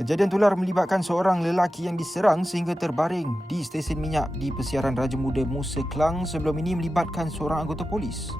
Kejadian tular melibatkan seorang lelaki yang diserang sehingga terbaring di stesen minyak di Persiaran Raja Muda Musa Kelang sebelum ini melibatkan seorang anggota polis.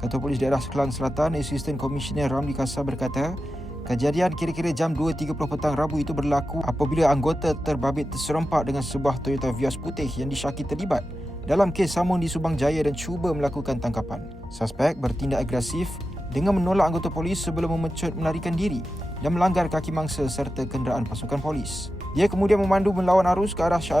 Ketua Polis Daerah Kelang Selatan, Asisten Komisioner Ramli Kasar berkata, kejadian kira-kira jam 2.30 petang Rabu itu berlaku apabila anggota terbabit terserempak dengan sebuah Toyota Vios putih yang disyaki terlibat dalam kes samun di Subang Jaya dan cuba melakukan tangkapan. Suspek bertindak agresif dengan menolak anggota polis sebelum memecut melarikan diri dan melanggar kaki mangsa serta kenderaan pasukan polis. Dia kemudian memandu melawan arus ke arah Shah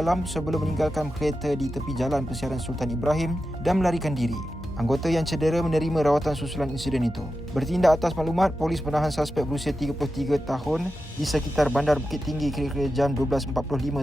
Alam sebelum meninggalkan kereta di tepi jalan Persiaran Sultan Ibrahim dan melarikan diri. Anggota yang cedera menerima rawatan susulan insiden itu. Bertindak atas maklumat, polis menahan suspek berusia 33 tahun di sekitar Bandar Bukit Tinggi kira-kira jam 12.45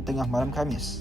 tengah malam Khamis.